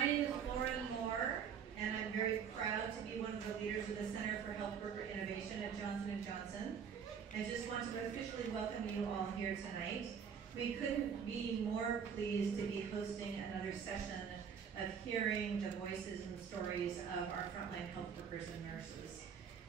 My name is Lauren Moore, and I'm very proud to be one of the leaders of the Center for Health Worker Innovation at Johnson & Johnson. I just want to officially welcome you all here tonight. We couldn't be more pleased to be hosting another session of hearing the voices and stories of our frontline health workers and nurses.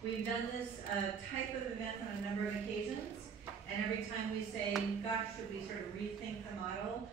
We've done this uh, type of event on a number of occasions, and every time we say, gosh, should we sort of rethink the model,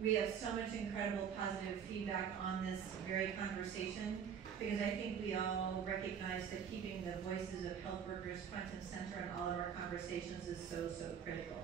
we have so much incredible positive feedback on this very conversation because I think we all recognize that keeping the voices of health workers front and center in all of our conversations is so, so critical.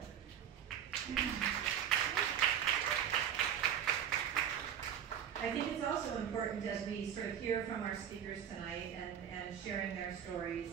I think it's also important as we sort of hear from our speakers tonight and, and sharing their stories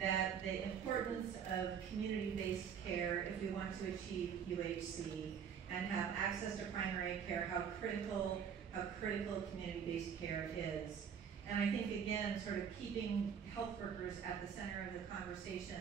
that the importance of community-based care if we want to achieve UHC and have access to primary care, how critical, how critical community-based care is. And I think again, sort of keeping health workers at the center of the conversation.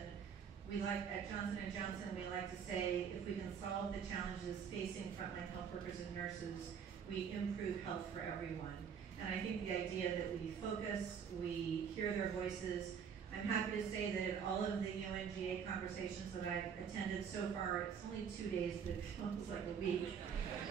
We like at Johnson & Johnson, we like to say if we can solve the challenges facing frontline health workers and nurses, we improve health for everyone. And I think the idea that we focus, we hear their voices, I'm happy to say that in all of the UNGA conversations that I've attended so far, it's only two days, but it feels like a week,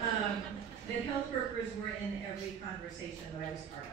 um, that health workers were in every conversation that I was part of.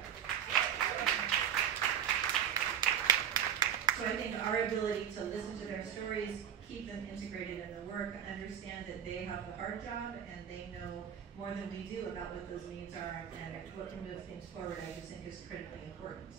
So I think our ability to listen to their stories, keep them integrated in the work, understand that they have the hard job and they know more than we do about what those needs are and what can move things forward, I just think is critically important.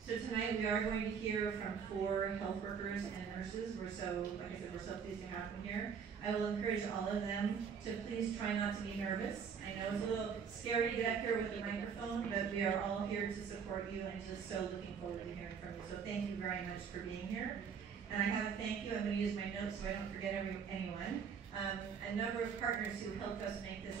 So tonight we are going to hear from four health workers and nurses. We're so, like I said, we're so pleased to have them here. I will encourage all of them to please try not to be nervous. I know it's a little scary to get up here with the microphone, but we are all here to support you and just so looking forward to hearing from you. So thank you very much for being here. And I have a thank you. I'm going to use my notes so I don't forget every, anyone. Um, a number of partners who helped us make this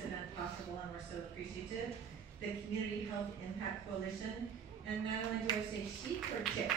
event possible, and we're so appreciative. The Community Health Impact Coalition. And not only do I say sheep or chick?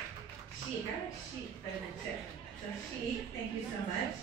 Sheep. I like sheep better than chick. So sheep, thank you so much.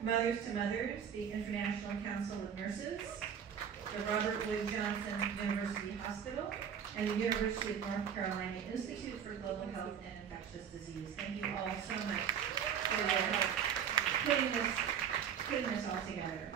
Mothers to Mothers, the International Council of Nurses, the Robert Wood Johnson University Hospital, and the University of North Carolina Institute for Global Health and Infectious Disease. Thank you all so much for your help putting this, putting this all together.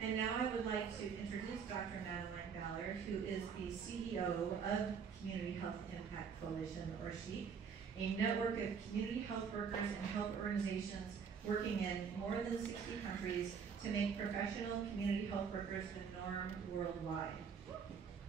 And now I would like to introduce Dr. Madeline Ballard, who is the CEO of Community Health Impact Coalition, or CHIC, a network of community health workers and health organizations working in more than 60 countries to make professional community health workers the norm worldwide.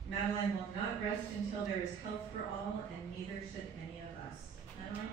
Madeline will not rest until there is health for all, and neither should any of us. Madeline?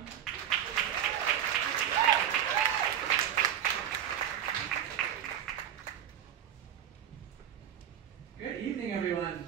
Good evening, everyone.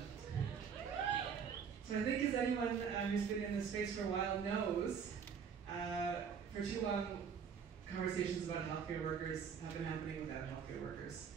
So I think as anyone um, who's been in this space for a while knows, uh, for too long conversations about healthcare workers have been happening without healthcare workers.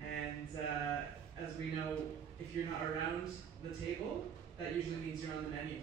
And uh, as we know, if you're not around the table, that usually means you're on the menu,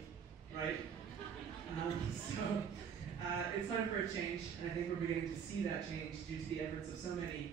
right? Um, so uh, it's time for a change, and I think we're beginning to see that change due to the efforts of so many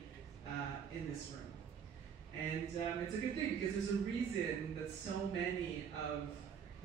uh, in this room. And um, it's a good thing because there's a reason that so many of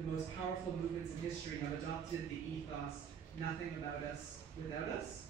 the most powerful movements in history have adopted the ethos, nothing about us without us.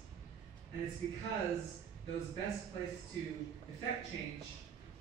And it's because those best placed to effect change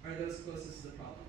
are those closest to the problem.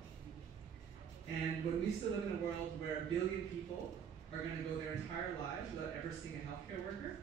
And when we still live in a world where a billion people are going to go their entire lives without ever seeing a healthcare worker,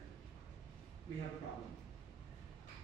we have a problem.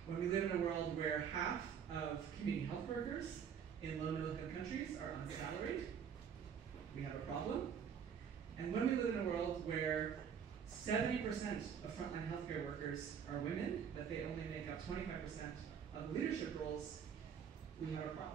When we live in a world where half of community health workers in low middle income countries are unsalaried, we have a problem. And when we live in a world where 70% of frontline healthcare workers are women, but they only make up 25% of leadership roles, we have a problem.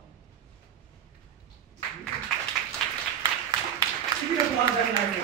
Applaud that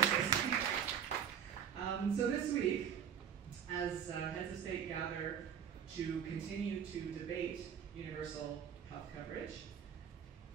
um, So this week, as uh, heads of state gather to continue to debate universal health coverage,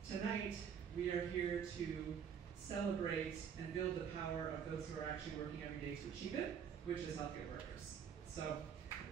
tonight we are here to celebrate, and build the power of those who are actually working every day to achieve it, which is healthcare workers. So,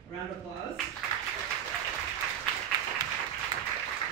round of applause.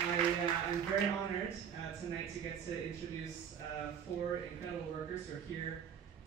I, uh, I'm very honored uh, tonight to get to introduce uh, four incredible workers who are here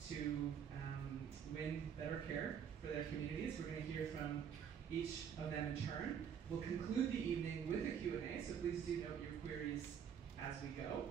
to um, win better care for their communities. We're going to hear from each of them in turn. We'll conclude the evening with a Q&A, so please do note your queries as we go.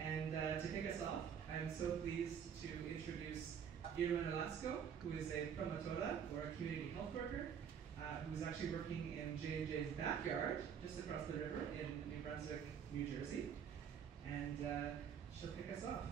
And uh, to kick us off, I'm so pleased to introduce Irwin Alasco, who is a promotora, or a community health worker, uh, who's actually working in J&J's backyard, just across the river in New Brunswick, New Jersey. And uh, she'll kick us off.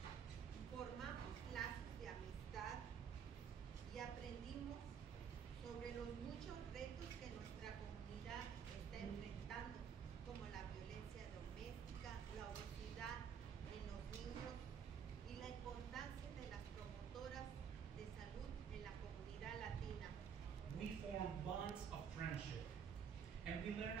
in there?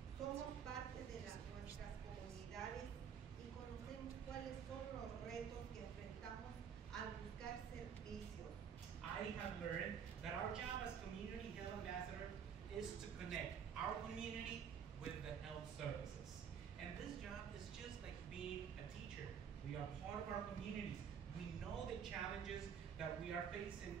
learned that our job as community health ambassador is to connect our community with the health services. And this job is just like being a teacher. We are part of our communities. We know the challenges that we are facing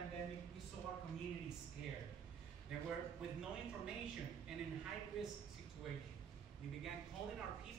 pandemic, we saw our community scared. They were with no information and in high risk situation. We began calling our people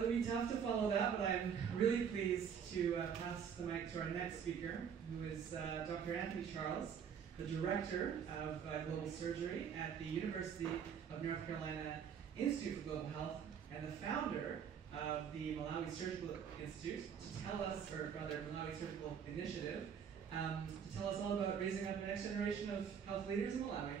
North Carolina Institute for Global Health and the founder of the Malawi Surgical Institute to tell us, or rather Malawi Surgical Initiative, um, to tell us all about raising up the next generation of health leaders in Malawi.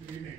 Good evening.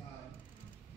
Um,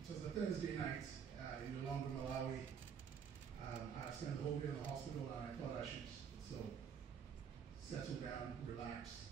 it was a Thursday night uh, in Lilongwe, Malawi. Um, I spent the whole day in the hospital and I thought I should so settle down, relax,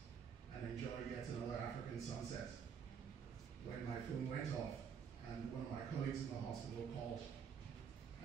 and enjoy yet another African sunset. When my phone went off and one of my colleagues in the hospital called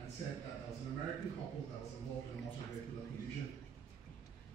and said that there was an American couple that was involved in a motor vehicular collision.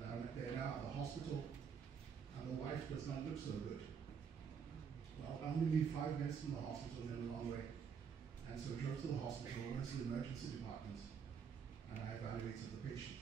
Now, they're now at the hospital and the wife does not look so good. Well, I only minutes from the hospital in Lilongwe. And so I drove to the hospital, went to the emergency department, and I evaluated the patient.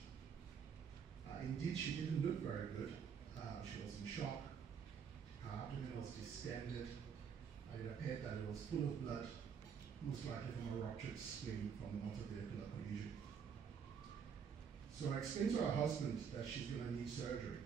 Uh, indeed, she didn't look very good. Uh, she was in shock. Her abdomen was distended. It appeared that it was full of blood, most likely from a ruptured spleen from the motor vehicular collision. So I explained to her husband that she's going to need surgery.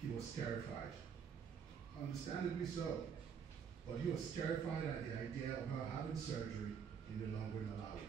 He was terrified understandably so. But he was terrified at the idea of her having surgery in the Longwe, Malawi.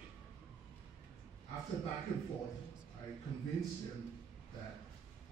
After back and forth, I convinced him that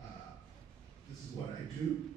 uh, this is what I do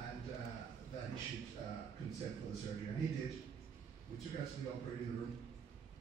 and uh, that he should uh, consent for the surgery. And he did. We took her to the operating room.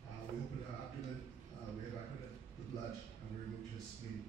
Uh, we opened her abdomen. Uh, we evacuated the blood and we removed her spleen.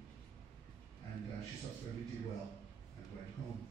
And uh, she subsequently did well and went home.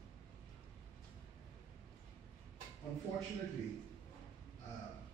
Unfortunately, uh,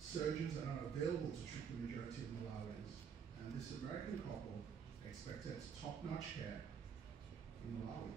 surgeons are not available to treat the majority of Malawians, and this American couple expected top-notch care in Malawi.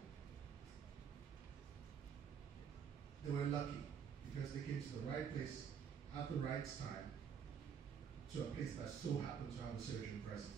They were lucky because they came to the right place at the right time to a place that so happened to have a surgeon present.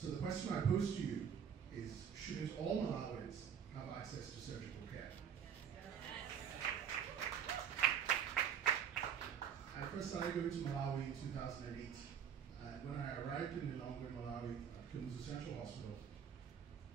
So the question I pose to you is, shouldn't all Malawians have access to surgical care? I started to Malawi in 2008, and when I arrived in Lilongwe, Malawi, at Kamuzu Central Hospital,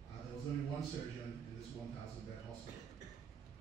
uh, there was only one surgeon in this 1,000 bed hospital.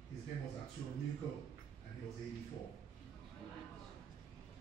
His name was Arturo Muko, and he was 84.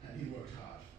And he worked hard.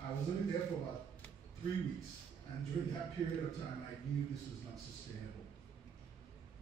I was only there for about three weeks, and during that period of time, I knew this was not sustainable.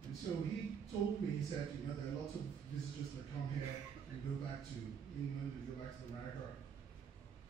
And so he told me, he said, you know, there are lots of visitors that come here and go back to England and go back to America.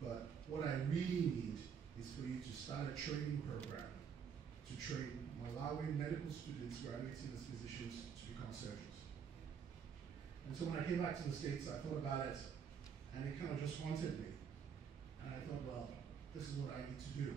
But what I really need is for you to start a training program to train Malawian medical students graduating as physicians to become surgeons. And so when I came back to the States, I thought about it, and it kind of just haunted me. And I thought, well, this is what I need to do.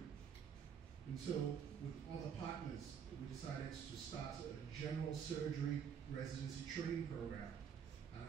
And so, with other partners, we decided to start a general surgery residency training program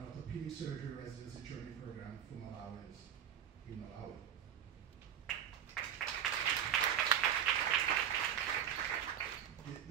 Uh, orthopedic surgery residency training program for Malawians in Malawi.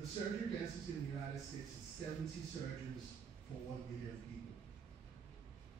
The, surgery density in the United States is 70 surgeons for 1 million people.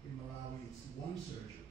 In Malawi, it's one surgeon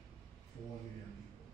for 1 million people.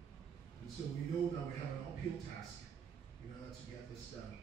And so we know that we have an uphill task in order to get this done.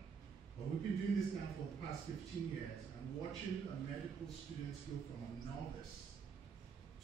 But we've been doing this now for the past 15 years, and watching a medical student go from a novice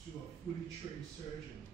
to a fully trained surgeon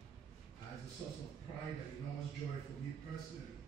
is a source of pride and enormous joy for me personally.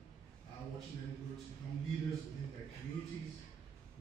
Uh, watching them grow to become leaders within their communities,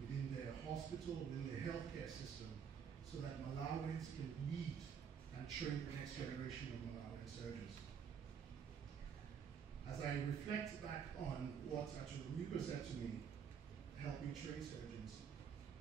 within their hospital, within their healthcare system, so that Malawians can lead and train the next generation of Malawian surgeons. As I reflect back on what Achurumiko said to me, help me train surgeons,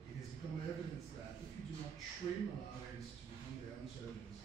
it has become evidence that if you do not train Malawians to become their own surgeons,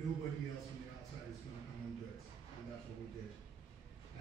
nobody else from the outside is going to come and do it. And that's what we did.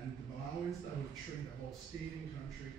And the Malawians that we've trained have all stayed in country.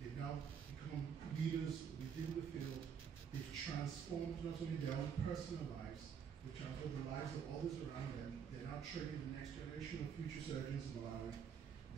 They've now become leaders within the field. They've transformed not only their own personal lives, they've transformed the lives of others around them. They're now training the next generation of future surgeons in Malawi.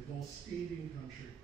They've all stayed in country.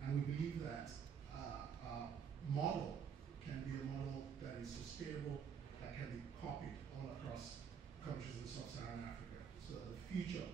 And we believe that uh, our model can be a model that is sustainable, that can be copied all across countries in sub-Saharan Africa. So the future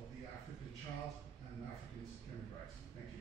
of the African child and African bright. Thank you.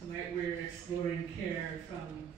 Tonight we're exploring care from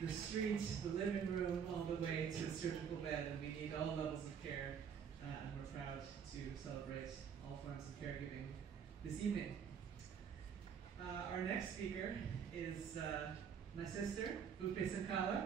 the street, the living room, all the way to the surgical bed, and we need all levels of care, uh, and we're proud to celebrate all forms of caregiving this evening. Uh, our next speaker is uh, my sister, Upe Sinkala,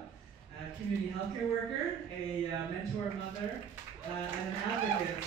a community healthcare worker, a uh, mentor mother, uh, and an advocate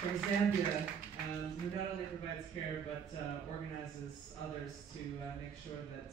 from Zambia um, who not only provides care but uh, organizes others to uh, make sure that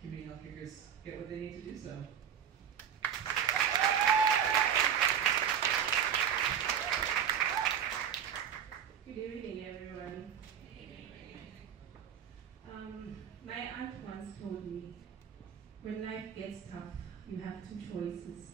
community health workers get what they need to do so. Good evening, everyone. Um, my aunt once told me, when life gets tough, you have two choices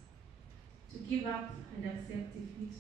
to give up and accept defeat,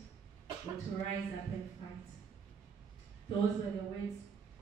or to rise up and fight. Those were the words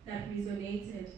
that resonated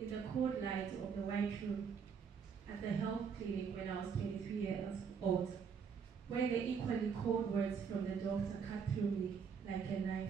in the cold light of the white room at the health clinic when I was 23 years old, when the equally cold words from the doctor cut through me like a knife.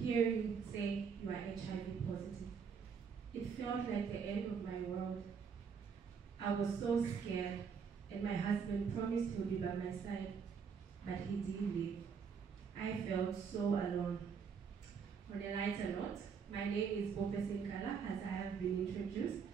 Hearing you say you are HIV positive, it felt like the end of my world. I was so scared, and my husband promised he would be by my side, but he didn't leave. I felt so alone. On a lighter note, my name is Bope Sinkala, as I have been introduced,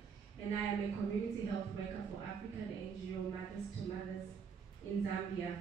and I am a community health worker for African NGO Mothers to Mothers in Zambia.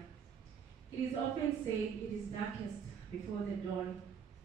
It is often said it is darkest before the dawn,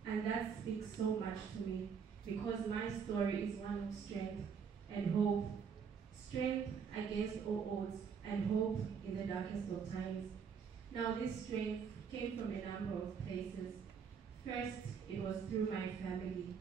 and that speaks so much to me because my story is one of strength and hope. Strength against all odds and hope in the darkest of times. Now, this strength came from a number of places. First, it was through my family.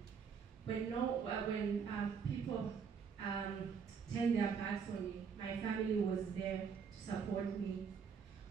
When no, uh, when um, people um, turned their backs on me, my family was there to support me.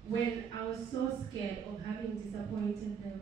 When I was so scared of having disappointed them,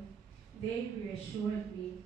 they reassured me.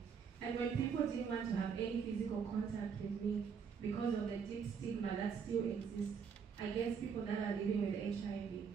And when people didn't want to have any physical contact with me because of the deep stigma that still exists against people that are living with HIV,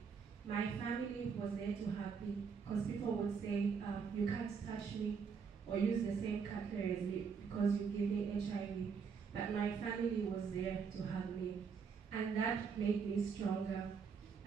my family was there to help me because people would say, um, you can't touch me or use the same cutlery as me because you give me HIV. But my family was there to help me. And that made me stronger.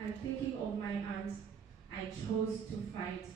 And thinking of my aunt, I chose to fight.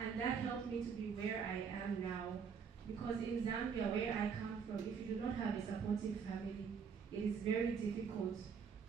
And that helped me to be where I am now. Because in Zambia, where I come from, if you do not have a supportive family, it is very difficult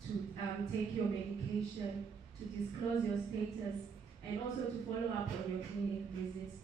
to um, take your medication, to disclose your status, and also to follow up on your clinic visits.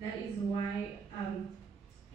That is why um,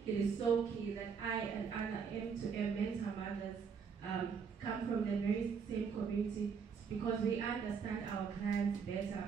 it is so key that I and other M2M mentor mothers um, come from the very same community because we understand our clients better.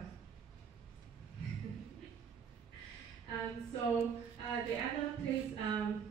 um, so uh, the other place um,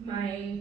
my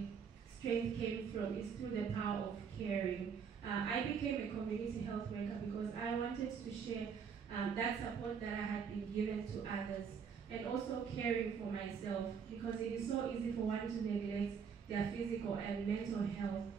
strength came from is through the power of caring. Uh, I became a community health worker because I wanted to share um, that support that I had been given to others. and also caring for myself because it is so easy for one to neglect their physical and mental health.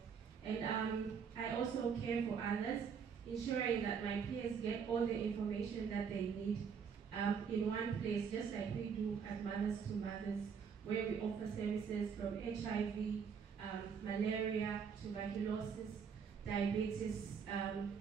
And um, I also care for others, ensuring that my peers get all the information that they need um, in one place, just like we do at Mothers to Mothers, where we offer services from HIV, um, malaria, tuberculosis, diabetes, um,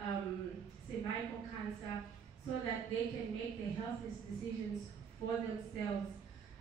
um, cervical cancer, so that they can make the healthiest decisions for themselves.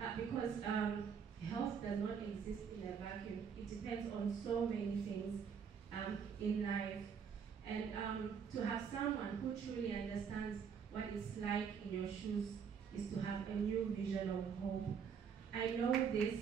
Uh, because um, health does not exist in a vacuum. It depends on so many things um, in life. And um, to have someone who truly understands what it's like in your shoes is to have a new vision of hope. I know this.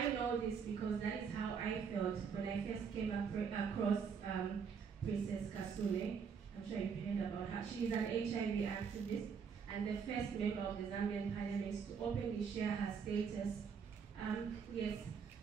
I know this because that is how I felt when I first came across um, Princess Kasune. I'm sure you've heard about her. She is an HIV activist and the first member of the Zambian parliament to openly share her status. Um, yes,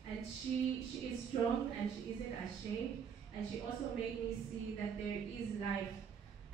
and she, she is strong and she isn't ashamed. And she also made me see that there is life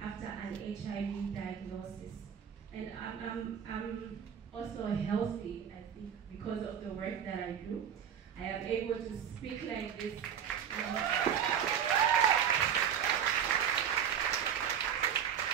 after an HIV diagnosis. And I'm, I'm, I'm also healthy, because of the work that I do. I am able to speak like this.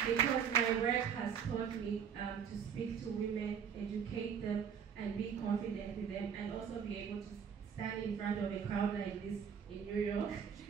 Because my work has taught me um, to speak to women, educate them, and be confident with them, and also be able to stand in front of a crowd like this in New York.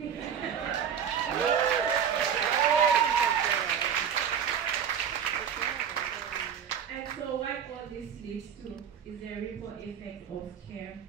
and so what all this leads to is a ripple effect of care.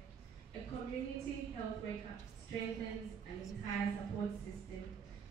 A community health worker strengthens an entire support system.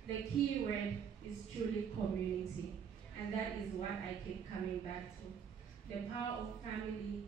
The key word is truly community. And that is what I keep coming back to. The power of family,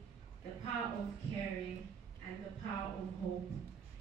the power of caring, and the power of hope.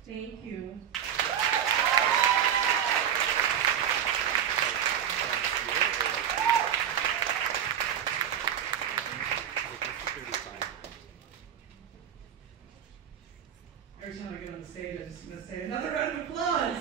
Thank you. Every time I get on the stage, I'm just going to say another round of applause.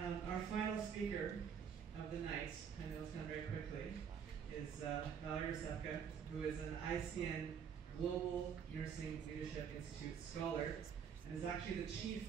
um, our final speaker of the night, I know it's gone very quickly, is uh, Valerie Rusevka, who is an ICN Global Nursing Leadership Institute scholar and is actually the chief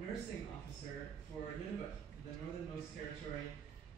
nursing officer for Nunavut, the northernmost territory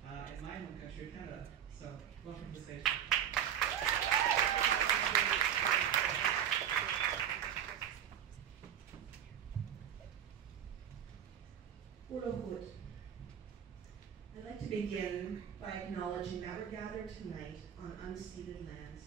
uh, in my home country of Canada. So, welcome to the stage. I'd like to begin by acknowledging that we're gathered tonight on unceded lands.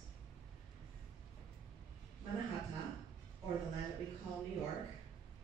Manhattan, or the land that we call New York,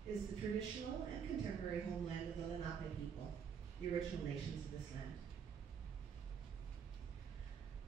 is the traditional and contemporary homeland of the Lenape people, the original nations of this land.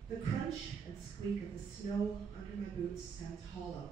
The crunch and squeak of the snow under my boots sounds hollow.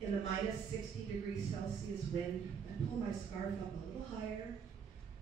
In the minus 60 degrees Celsius wind, I pull my scarf up a little higher,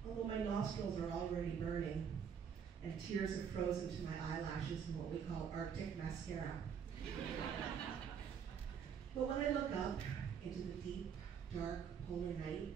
although my nostrils are already burning, and tears have frozen to my eyelashes in what we call Arctic mascara. but when I look up into the deep, dark polar night,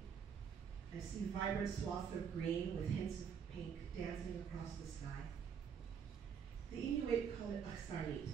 I see vibrant swaths of green with hints of pink dancing across the sky. The Inuit call it Aqsarniit,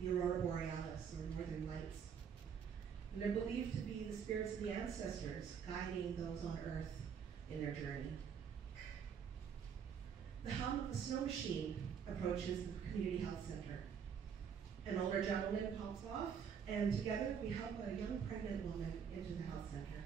the aurora borealis, or northern lights. And they're believed to be the spirits of the ancestors guiding those on earth in their journey. The hum of a snow machine approaches the community health center. An older gentleman pops off, and together we help a young pregnant woman into the health center.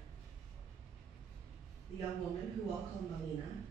The young woman, who I'll call Melina,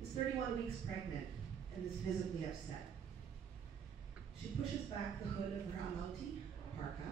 is 31 weeks pregnant and is visibly upset. She pushes back the hood of her amauti, parka,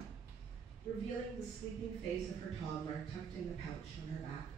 revealing the sleeping face of her toddler tucked in the pouch on her back.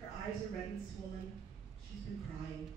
Her eyes are red and swollen. She's been crying.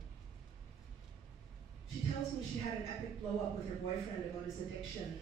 She tells me she had an epic blow up with her boyfriend about his addiction,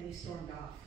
and he stormed off.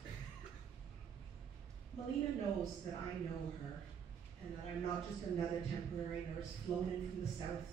Melina knows that I know her, and that I'm not just another temporary nurse flown in from the south.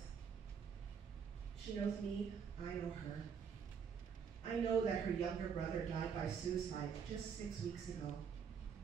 She knows me, I know her. I know that her younger brother died by suicide just six weeks ago,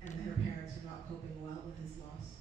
and that her parents are not coping well with his loss.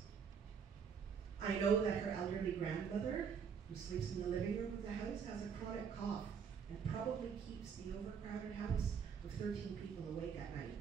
I know that her elderly grandmother, who sleeps in the living room of the house, has a chronic cough and probably keeps the overcrowded house of 13 people awake at night.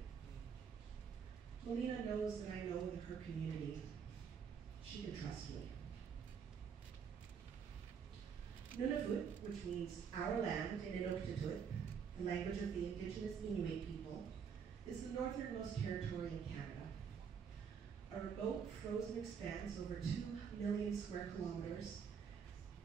Melina knows that I know her community. She can trust me. Nunavut, which means our land in Inuktitut, the language of the indigenous Inuit people, is the northernmost territory in Canada. A remote frozen expanse over 2 million square kilometers,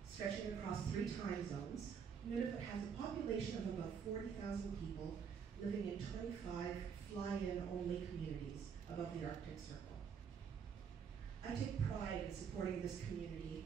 stretching across three time zones, Nunavut has a population of about 40,000 people living in 25 fly-in only communities above the Arctic Circle. I take pride in supporting this community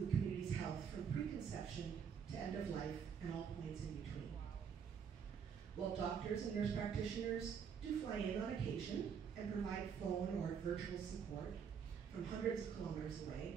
the community's health from preconception to end of life and all points in between. While doctors and nurse practitioners do fly in on occasion and provide phone or virtual support from hundreds of kilometers away,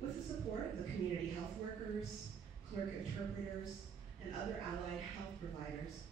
with the support of the community health workers, clerk interpreters, and other allied health providers,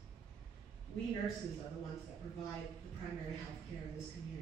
we nurses are the ones that provide the primary health care in this community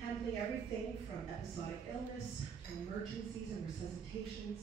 handling everything from episodic illness to emergencies and resuscitations,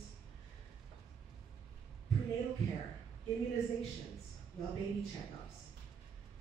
prenatal care, immunizations, well baby checkups,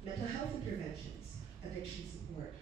mental health interventions, addiction support,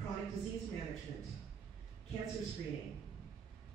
chronic disease management, cancer screening,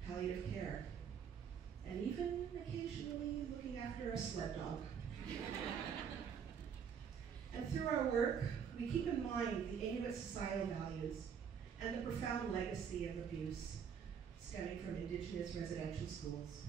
palliative care, and even occasionally looking after a sled dog. and through our work, we keep in mind the Inuit societal values and the profound legacy of abuse stemming from indigenous residential schools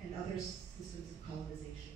and other systems of colonization.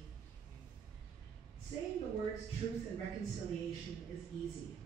Saying the words truth and reconciliation is easy.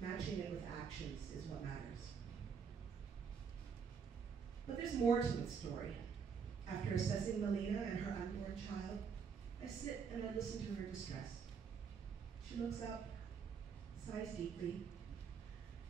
Matching it with actions is what matters. But there's more to the story. After assessing Melina and her unborn child, I sit and I listen to her distress. She looks up, sighs deeply,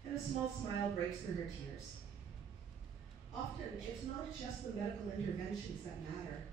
and a small smile breaks through her tears. Often, it's not just the medical interventions that matter.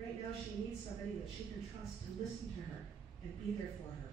Right now, she needs somebody that she can trust to listen to her and be there for her.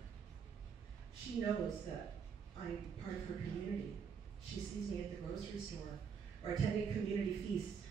She knows that I'm part of her community. She sees me at the grocery store or attending community feasts.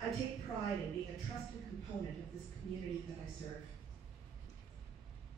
I take pride in being a trusted component of this community that I serve.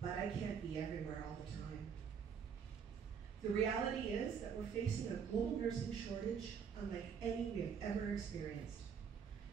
But I can't be everywhere all the time. The reality is that we're facing a global nursing shortage unlike any we have ever experienced.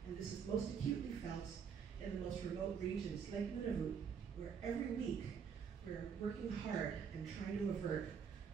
And this is most acutely felt in the most remote regions like Nunavut, where every week we're working hard and trying to avert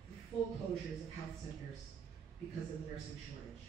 the full closures of health centers because of the nursing shortage.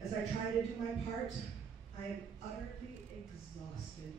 As I try to do my part, I am utterly exhausted.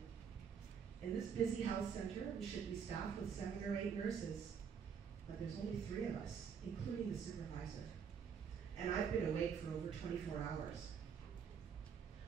In this busy health center, we should be staffed with seven or eight nurses but there's only three of us, including the supervisor. And I've been awake for over 24 hours.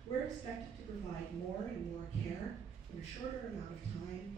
We're expected to provide more and more care in a shorter amount of time,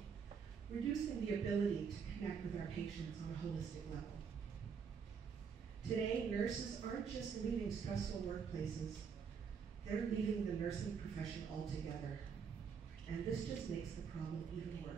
reducing the ability to connect with our patients on a holistic level. Today, nurses aren't just leaving stressful workplaces, they're leaving the nursing profession altogether. And this just makes the problem even worse.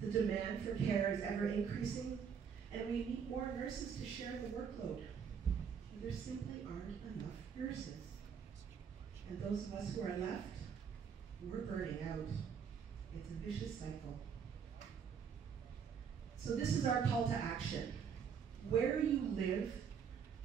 The demand for care is ever increasing, and we need more nurses to share the workload. And there simply aren't enough nurses. And those of us who are left, we're burning out. It's a vicious cycle. So this is our call to action. Where you live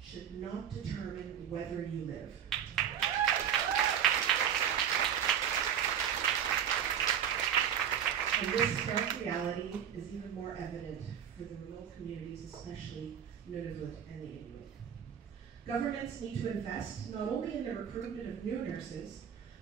should not determine whether you live. And this stark reality is even more evident for the remote communities, especially Nunavut and the Inuit. Governments need to invest not only in the recruitment of new nurses,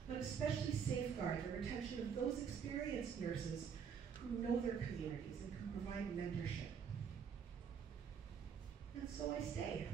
but especially safeguard the retention of those experienced nurses who know their communities and can provide mentorship. And so I stay.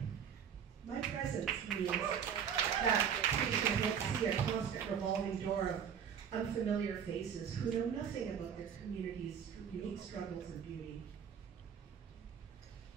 My presence means that patients won't see a constant revolving door of unfamiliar faces who know nothing about their community's unique struggles and beauty.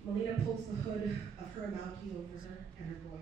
Melina pulls the hood of her amauti over her and her boy.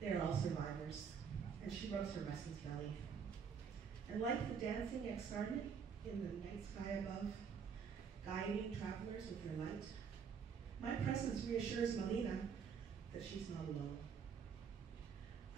They are all survivors, and she rubs her restless belly. And like the dancing Aqsarniit in the night sky above, guiding travelers with her light, my presence reassures Melina that she's not alone.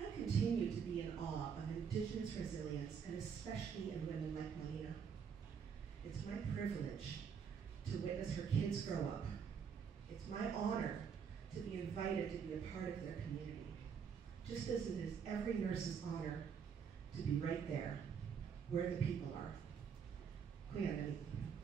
I continue to be in awe of Indigenous resilience, and especially in women like Melina. It's my privilege to witness her kids grow up. It's my honor to be invited to be a part of their community, just as it is every nurse's honor to be right there, where the people are.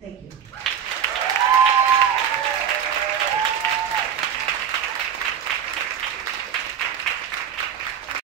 Thank you.